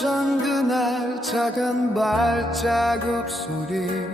전 그날 작은 발자국 소리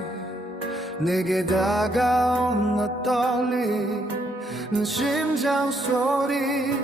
내게 다가온 너 떨리는 심장 소리.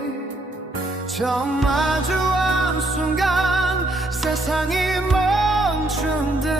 처음 마주한 순간 세상이 멈춘 듯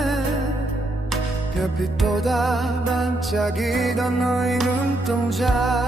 별빛보다 반짝이던 너의 눈동자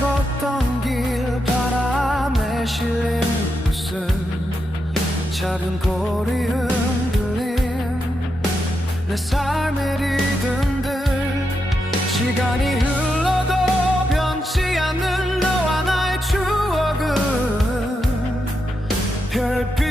걷던 길 바람에 실린 모습 작은 꼬리 흔들림 내 삶의 리듬들. 시간이 흘러도 변치 않는 너와 나의 추억은 별빛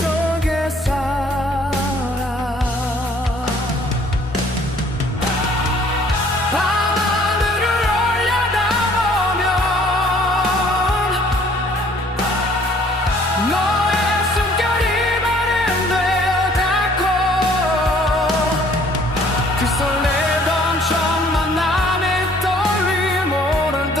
그 설레던 첫 만남의 떨림 오늘도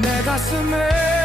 내 가슴에